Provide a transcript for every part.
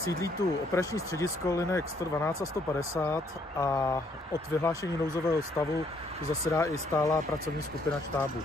Sídlí tu operační středisko linek 112 a 150 a od vyhlášení nouzového stavu zasedá i stálá pracovní skupina štábu.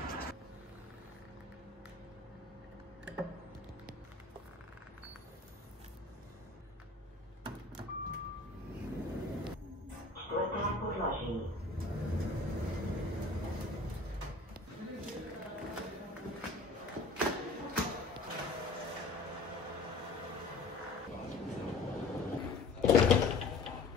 Podlaží.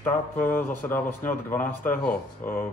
Štáb eh, zasedá vlastně od 12.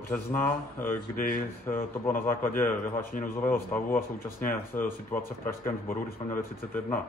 března, eh, kdy eh, to bylo na základě vyhlášení nouzového stavu a současně situace v Pražském sboru, kdy jsme měli 31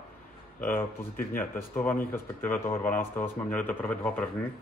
pozitivně testovaných, respektive toho 12. jsme měli teprve dva první.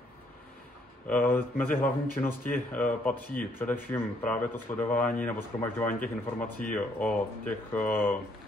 Mezi hlavní činnosti patří především právě to sledování nebo schromažďování těch informací o těch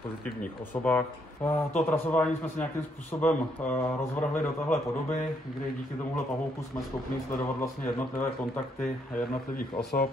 pozitivních osobách. To trasování jsme se nějakým způsobem rozvrhli do téhle podoby, kdy díky tomuhle pavouku jsme schopni sledovat vlastně jednotlivé kontakty jednotlivých osob.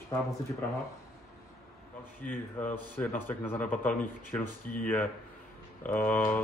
Štáb hasiči Praha. Další jedna z těch nezanedbatelných činností je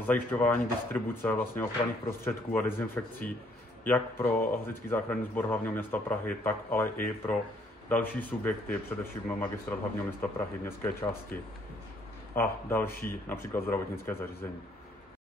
zajišťování distribuce vlastně ochranných prostředků a dezinfekcí, jak pro Hasičský záchranný sbor hlavního města Prahy, tak ale i pro další subjekty, především magistrát hlavního města Prahy, městské části a další, například zdravotnické zařízení.